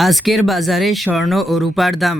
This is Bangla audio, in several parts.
আজকের বাজারে স্বর্ণ ও রূপার দাম।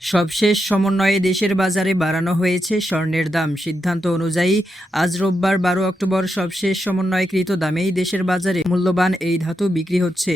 সবশেষ সমন্বয়ে দেশের বাজারে বাড়ানো হয়েছে স্বর্ণের দাম। সিদ্ধান্ত অনুযায়ী, আজ রোববার বারো অক্টোবর সবশেষ সমন্বয়কৃত দামেই দেশের বাজারে মূল্যবান এই ধাতু বিক্রি হচ্ছে।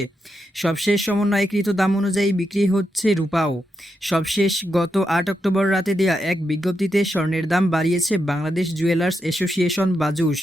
সবশেষ সমন্বয়কৃত দাম অনুযায়ী বিক্রি হচ্ছে রূপাও। সবশেষ গত আট অক্টোবর রাতে দেয়া এক বিজ্ঞপ্তিতে স্বর্ণের দাম বাড়িয়েছে বাংলাদেশ জুয়েলার্স অ্যাসোসিয়েশন বাজুস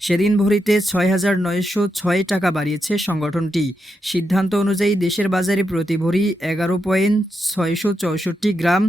সেদিন ভরিতে ছয় হাজার নয়শো ছয় টাকা বাড়িয়েছে সংগঠনটি। সিদ্ধান্ত অনুযায়ী দেশের বাজারে প্রতি ভরি এগারো পয়েন্ট ছয়শো চৌষট্টি গ্রাম,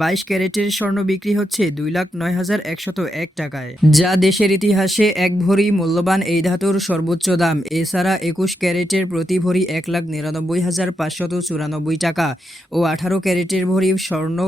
বাইশ ক্যারেটের স্বর্ণ বিক্রি হচ্ছে দুই লাখ নয় হাজার একশত এক টাকায়। যা দেশের ইতিহাসে এক ভরি মূল্যবান এই ধাতুর সর্বোচ্চ দাম। এছাড়া একুশ ক্যারেটের প্রতি ভরি এক লাখ নিরানব্বই হাজার পাঁচশত চুরানব্বই টাকা ও আঠারো ক্যারেটের ভরি স্বর্ণ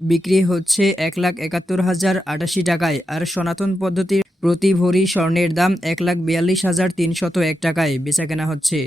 বিক্রি হচ্ছে এক লাখ একাত্তর হাজার আটাশি টাকায়। আর সনাতন পদ্ধতির প্রতি ভরি স্বর্ণের দাম এক লাখ বিয়াল্লিশ হাজার তিনশত এক টাকায় বেচা কেনা হচ্ছে।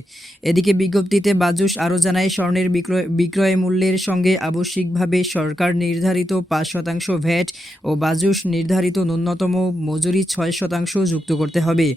এদিকে বিজ্ঞপ্তিতে বাজুস আরও জানায়, স্বর্ণের বিক্রয় বিক্রয় মূল্যের সঙ্গে আবশ্যিকভাবে সরকার নির্ধারিত পাঁচ শতাংশ ভ্যাট ও বাজুস নির্ধারিত ন্যূনতম মজুরি ছয় শতাংশ যুক্ত করতে হবে।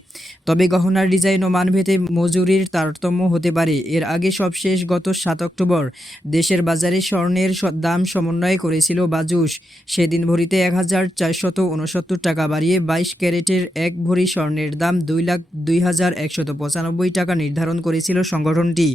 তবে গহনার ডিজাইন ও মানভেদে মজুরির তারতম্য হতে পারে। এর আগে সবশেষ গত সাত অক্টোবর দেশের বাজারে স্বর্ণের দাম সমন্বয় করেছিল বাজুস সেদিন ভরিতে এক হাজার চারশত উনসত্তর টাকা বাড়িয়ে বাইশ ক্যারেটের এক ভরি স্বর্ণের দাম দুই লাখ দুই হাজার একশত পঁচানব্বই টাকা নির্ধারণ করেছিল সংগঠনটি,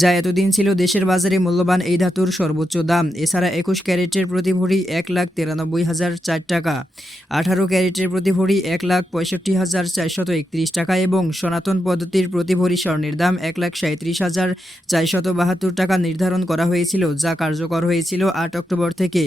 যা এতদিন ছিল দেশের বাজারে মূল্যবান এই ধাতুর সর্বোচ্চ দাম। এছাড়া একুশ ক্যারেটের প্রতি ভরি এক লাখ তিরানব্বই হাজার চার টাকা, আঠারো ক্যারেটের প্রতি ভরি এক লাখ পঁয়ষট্টি হাজার চারশত একত্রিশ টাকা এবং সনাতন পদ্ধতির প্রতি ভরি স্বর্ণের দাম এক লাখ সাঁত্রিশ হাজার চারশত বাহাত্তর টাকা নির্ধারণ করা হয়েছিল, যা কার্যকর হয়েছিল আট অক্টোবর থেকে।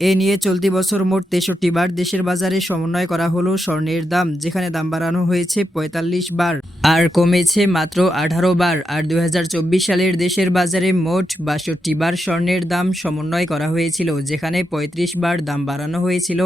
এ নিয়ে চলতি বছর মোট তেষট্টি বার দেশের বাজারে সমন্বয় করা হলো স্বর্ণের দাম, যেখানে দাম বাড়ানো হয়েছে পঁয়তাল্লিশ বার। আর কমেছে মাত্র আঠারো বার। আর দু হাজার চব্বিশ সালের দেশের বাজারে মোট বাষট্টি বার স্বর্ণের দাম সমন্বয় করা হয়েছিল, যেখানে পঁয়ত্রিশ বার দাম বাড়ানো হয়েছিল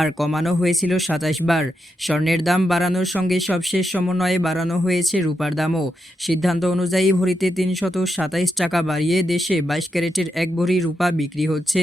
আর কমানো হয়েছিল সাতাশ বার। স্বর্ণের দাম বাড়ানোর সঙ্গে সবশেষ সমন্বয়ে বাড়ানো হয়েছে রূপার দামও। সিদ্ধান্ত অনুযায়ী ভরিতে তিনশত সাতাইশ টাকা বাড়িয়ে দেশে বাইশ ক্যারেটের এক ভরি রূপা বিক্রি হচ্ছে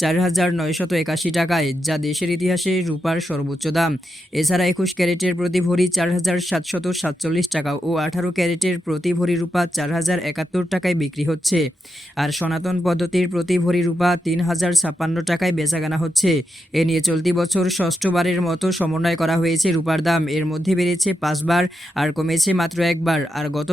চার হাজার নয়শত একাশি টাকায়, যা দেশের ইতিহাসে রূপার সর্বোচ্চ দাম। এছাড়া একুশ ক্যারেটের প্রতি ভরি চার হাজার সাতশত সাতচল্লিশ টাকা ও আঠারো ক্যারেটের প্রতি ভরি রূপা চার হাজার একাত্তর টাকায় বিক্রি হচ্ছে। আর সনাতন পদ্ধতির প্রতি ভরি রূপা তিন হাজার ছাপ্পান্ন টাকায় বেচাকেনা হচ্ছে। এ নিয়ে চলতি বছর ষষ্ঠবারের মতো সমন্বয় করা হয়েছে রূপার দাম। এর মধ্যে বেড়েছে পাঁচবার আর কমেছে মাত্র একবার। আর গত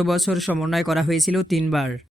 বছর সমন্বয় করা হয়েছিল তিনবার।